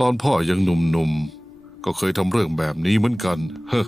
ตอนพ่อยังหนุ่มๆ ก็เคยทำเรื่องแบบนี้เหมือนกัน เฮ้อ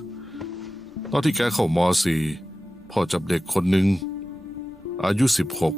ตอนที่แกเข้ามสี่พ่อจับเด็กคนหนึ่งอายุสิบหก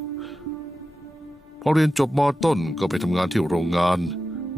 พอเรียนจบมต้นก็ไปทำงานที่โรงงาน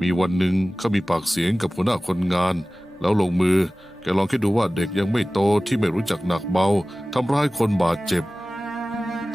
มีวันหนึ่งเขามีปากเสียงกับหัวหน้าคนงาน แล้วลงมือ แกลองคิดดูว่าเด็กยังไม่โตที่ไม่รู้จักหนักเบาทำร้ายคนบาดเจ็บ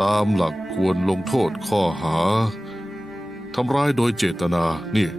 ตามหลักควรลงโทษข้อหาทำร้ายโดยเจตนานี่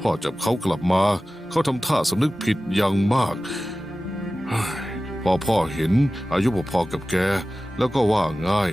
พ่อจับเขากลับมา เขาทำท่าสำนึกผิดอย่างมากเฮ้ยพอพ่อเห็นอายุพอๆกับแก แล้วก็ว่าง่าย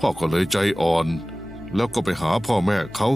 พ่อก็เลยใจอ่อน แล้วก็ไปหาพ่อแม่เขา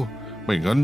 ไม่งั้น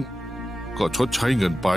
ก็ชดใช้เงินไป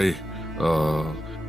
เอ่อ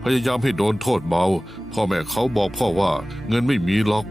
พยายามให้โดนโทษเบา พ่อแม่เขาบอกพ่อว่าเงินไม่มีหรอก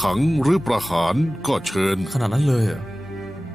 ขังหรือประหารก็เชิญ ขนาดนั้นเลยเหรอ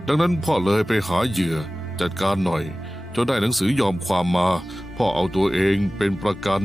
ดังนั้นพ่อเลยไปหาเหยื่อจัดการหน่อย จนได้หนังสือยอมความมา พ่อเอาตัวเองเป็นประกัน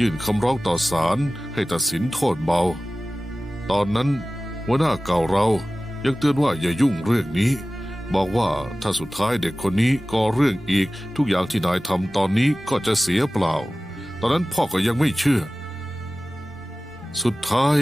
ยื่นคำร้องต่อศาลให้ตัดสินโทษเบา ตอนนั้นหัวหน้าเก่าเรายังเตือนว่าอย่ายุ่งเรื่องนี้ บอกว่าถ้าสุดท้ายเด็กคนนี้ก่อเรื่องอีกทุกอย่างที่นายทำตอนนี้ก็จะเสียเปล่า ตอนนั้นพ่อก็ยังไม่เชื่อ สุดท้าย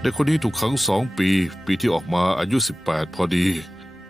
เด็กคนนี้ถูกขังสองปี ปีที่ออกมาอายุ 18 พอดี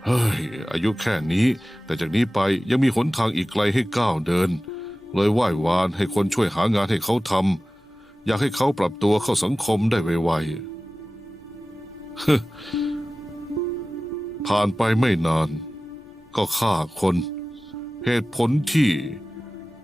เฮ้ย อายุแค่นี้ แต่จากนี้ไปยังมีหนทางอีกไกลให้ก้าวเดิน เลยไหว้วานให้คนช่วยหางานให้เขาทำอยากให้เขาปรับตัวเข้าสังคมได้ไวๆผ่านไปไม่นาน ก็ฆ่าคน เหตุผลที่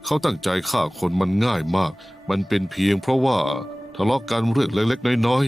เขาตั้งใจฆ่าคนมันง่ายมาก มันเป็นเพียงเพราะว่าทะเลาะกันเรื่องเล็กๆน้อย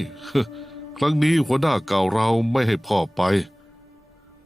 ๆครั้งนี้หัวหน้าเก่าเราไม่ให้พ่อไป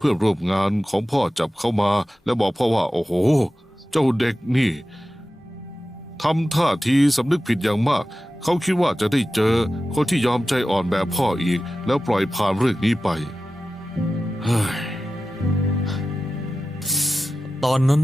พื่อนร่วมงานของพ่อจับเข้ามา แล้วบอกพ่อว่า โอ้โห เจ้าเด็กนี่ทำท่าทีสำนึกผิดอย่างมาก เขาคิดว่าจะได้เจอคนที่ยอมใจอ่อนแบบพ่ออีก แล้วปล่อยผ่านเรื่องนี้ไปเฮ้ยตอนนั้น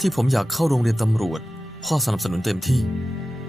ที่ผมอยากเข้าโรงเรียนตำรวจ พ่อสนับสนุนเต็มที่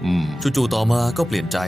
อืมจู่ๆต่อมาก็เปลี่ยนใจ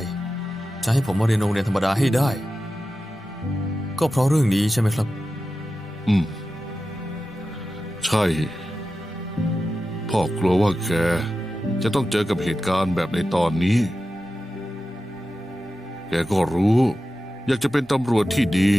จะให้ผมมาเรียนโรงเรียนธรรมดาให้ได้ ก็เพราะเรื่องนี้ใช่ไหมครับ อืม ใช่ พ่อกลัวว่าแก จะต้องเจอกับเหตุการณ์แบบในตอนนี้ แกก็รู้ อยากจะเป็นตำรวจที่ดี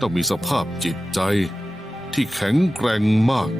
ต้องมีสภาพจิตใจที่แข็งแกร่งมาก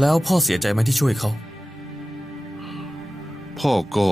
แล้วพ่อเสียใจไหมที่ช่วยเขา พ่อก็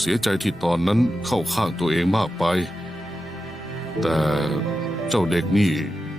เสียใจที่ตอนนั้นเข้าข้างตัวเองมากไป แต่ เจ้าเด็กนี่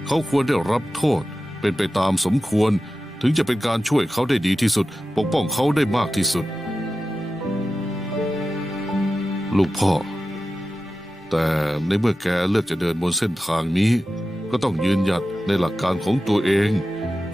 เขาควรได้รับโทษ เป็นไปตามสมควร ถึงจะเป็นการช่วยเขาได้ดีที่สุด ปกป้องเขาได้มากที่สุด ลูกพ่อ แต่ในเมื่อแกเลือกจะเดินบนเส้นทางนี้ ก็ต้องยืนหยัดในหลักการของตัวเอง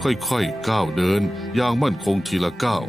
ค่อยๆก้าวเดินอย่างมั่นคงทีละก้าว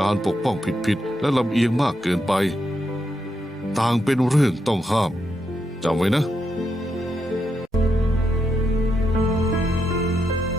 การปกป้องผิดๆและลำเอียงมากเกินไป ต่างเป็นเรื่องต้องห้ามจำไว้นะ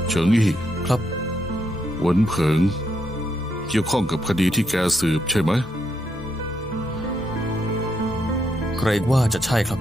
เฉิงอี้ครับหวนเผิง เกี่ยวข้องกับคดีที่แกสืบใช่ไหมเกรงว่าจะใช่ครับ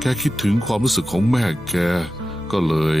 แกคิดถึงความรู้สึกของแม่แกก็เลย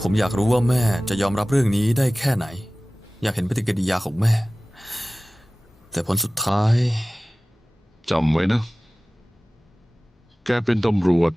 ผมอยากรู้ว่าแม่จะยอมรับเรื่องนี้ได้แค่ไหน อยากเห็นปฏิกิริยาของแม่ แต่ผลสุดท้ายจำไว้นะ แกเป็นตำรวจ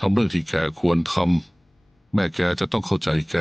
ทำเรื่องที่แกควรทำแม่แกจะต้องเข้าใจแก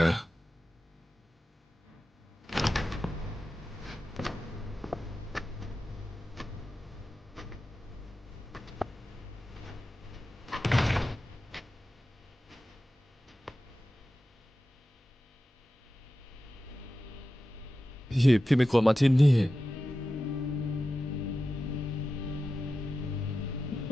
พี่พี่ไม่ควรมาที่นี่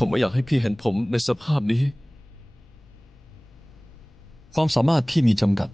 ผมไม่อยากให้พี่เห็นผมในสภาพนี้ ความสามารถพี่มีจำกัด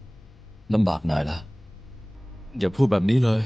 ลำบากนายละอย่าพูดแบบนี้เลย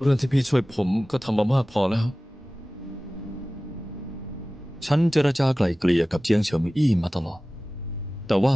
เรื่องที่พี่ช่วยผมก็ทำมามากพอแล้ว ฉันเจรจาไกล่เกลี่ยกับเจียงเฉิงอี้มาตลอด แต่ว่า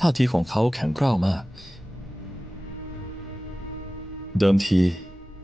ท่าทีของเขาแข็งกร้าวมาก เดิมที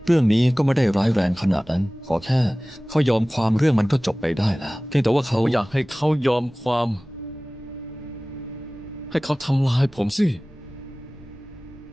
เรื่องนี้ก็ไม่ได้ร้ายแรงขนาดนั้น ขอแค่เขายอมความเรื่องมันก็จบไปได้แล้วเพียงแต่ว่าเขาผมอยากให้เขายอมความ ให้เขาทำลายผมสิ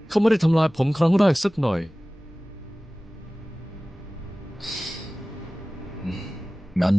เขาไม่ได้ทำลายผมครั้งแรกสักหน่อย งั้น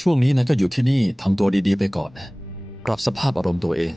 ช่วงนี้นายก็อยู่ที่นี่ทำตัวดีๆไปก่อนนะปรับสภาพอารมณ์ตัวเอง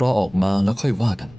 รอออกมาแล้วค่อยว่ากัน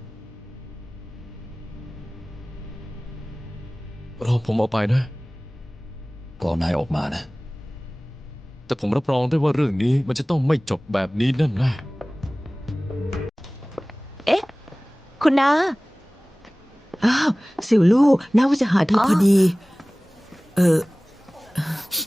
รอผมเอาไปนะรอนายออกมานะ แต่ผมรับรองได้ว่าเรื่องนี้มันจะต้องไม่จบแบบนี้แน่แน่เอ๊ะ คุณนา อ้าวสิวลู่น่าว่าจะหาเธอออ พอดี เออ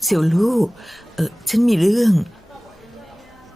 สิวลู่เออฉันมีเรื่อง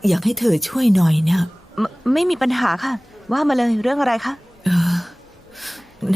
อยากให้เธอช่วยหน่อยนะไม่ไม่มีปัญหาค่ะ ว่ามาเลยเรื่องอะไรคะเออ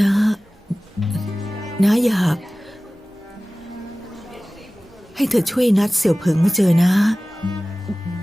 นะ นะอยาก ให้เธอช่วยนัดเสี่ยวเผิงมาเจอนะ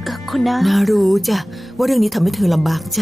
เอ่อคุณนานารู้จ้ะว่าเรื่องนี้ทำให้เธอลำบากใจ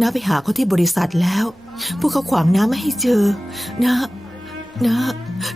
น้าไปหาเขาที่บริษัทแล้ว พวกเขาขวางน้าไม่ให้เจอนะนะ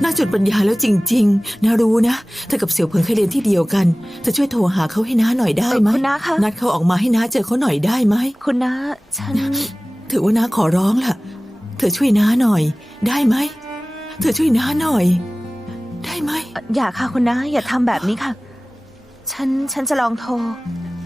น่าจุดปัญญาแล้วจริง ๆนารู้นะเธอกับเสี่ยวเผิงเคยเรียนที่เดียวกันเธอช่วยโทรหาเขาให้น้าหน่อยได้ไหมเอ่อคุณน้าคะนัดเขาออกมาให้น้าเจอเขาหน่อยได้ไหมคุณนาฉัน ถือว่าน้าขอร้องล่ะเธอช่วยน้าหน่อย ได้ไหม เธอช่วยน้าหน่อย ได้ไหมเอ่ออย่าค่ะคุณนาอย่าทำแบบนี้ค่ะ ฉันฉันจะลองโทร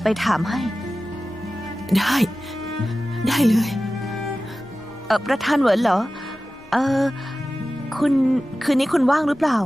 ไปถามให้ ได้ ได้เลย เออประธานเหวินเหรอ เออคุณคืนนี้คุณว่างหรือเปล่า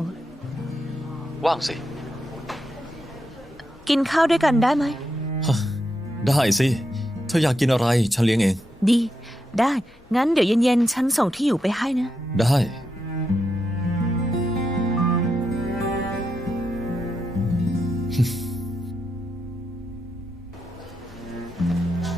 ว่างสิ กินข้าวด้วยกันได้ไหม ได้สิ เธออยากกินอะไร ฉันเลี้ยงเอง ดี ได้ งั้นเดี๋ยวเย็นๆ ฉันส่งที่อยู่ไปให้นะ ได้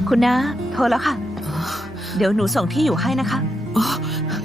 คุณนาโทรแล้วค่ะ เดี๋ยวหนูส่งที่อยู่ให้นะคะ อ๋อ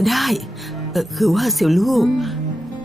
ได้เออคือว่าเสี่ยวลูกอืม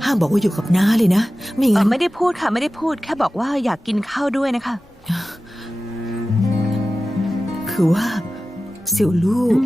ห้ามบอกว่าอยู่กับน้าเลยนะ ไม่เองั้อน ไม่ได้พูดค่ะ ไม่ได้พูด แค่บอกว่าอยากกินข้าวด้วยนะคะ คือว่าเสี่ยวลูก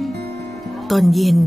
ตอนเย็น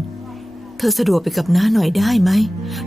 เธอสะดวกไปกับน้าหน่อยได้ไหม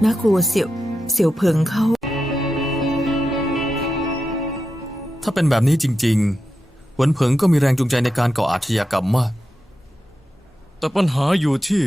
น้ากลัวเสี่ยวเสี่ยวเพิงเขาถ้าเป็นแบบนี้จริง ๆ หวนเผิงก็มีแรงจูงใจในการก่ออาชญากรรมมาก แต่ปัญหาอยู่ที่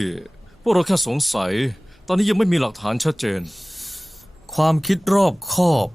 พวกเราแค่สงสัย ตอนนี้ยังไม่มีหลักฐานชัดเจน ความคิดรอบคอบ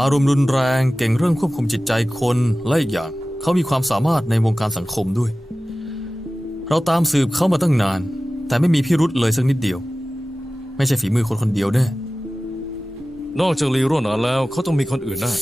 อารมณ์รุนแรงเก่งเรื่องควบคุมจิตใจคนและอีกอย่าง เขามีความสามารถในวงการสังคมด้วย เราตามสืบเขามาตั้งนาน แต่ไม่มีพิรุษเลยสักนิดเดียว ไม่ใช่ฝีมือคนคนเดียวแน่นอกจากลีโรนานแล้วเขาต้องมีคนอื่นแน่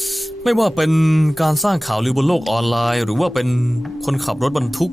ไม่ว่าเป็นการสร้างข่าวลือบนโลกออนไลน์ หรือว่าเป็นคนขับรถบรรทุก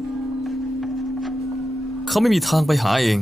เขาไม่มีทางไปหาเอง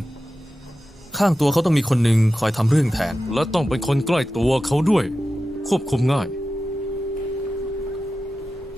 ข้างตัวเขาต้องมีคนหนึ่งคอยทำเรื่องแทน และต้องเป็นคนใกล้ตัวเขาด้วย ควบคุมง่าย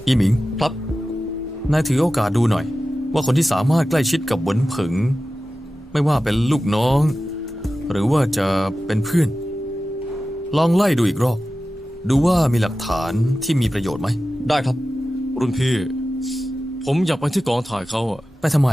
อีหมิงครับ นายถือโอกาสดูหน่อย ว่าคนที่สามารถใกล้ชิดกับหวนเผิงไม่ว่าเป็นลูกน้อง หรือว่าจะเป็นเพื่อน ลองไล่ดูอีกรอบ ดูว่ามีหลักฐานที่มีประโยชน์ไหม ได้ครับ รุ่นพี่ ผมอยากไปที่กองถ่ายเขาอะไปทำไม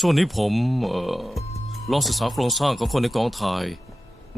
ช่วงนี้ผมเอ่อลองศึกษาโครงสร้างของคนในกองถ่าย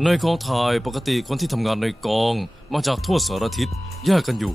ในกองถ่ายปกติคนที่ทำงานในกองมาจากทั่วสารทิศแยกกันอยู่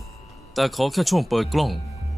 แต่ขอแค่ช่วงเปิดกล้อง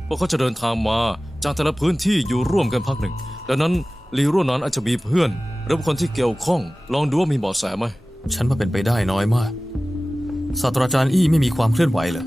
พวกเขาจะเดินทางมา จากแต่ละพื้นที่อยู่ร่วมกันพักหนึ่ง ดังนั้นลีโร่นั้นอาจจะมีเพื่อน หรือคนที่เกี่ยวข้อง ลองดูว่ามีเบาะแสไหม ฉันว่าเป็นไปได้น้อยมาก ศาสตราจารย์อี้ไม่มีความเคลื่อนไหวเลย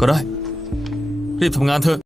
ก็ได้ รีบทำงานเถอะ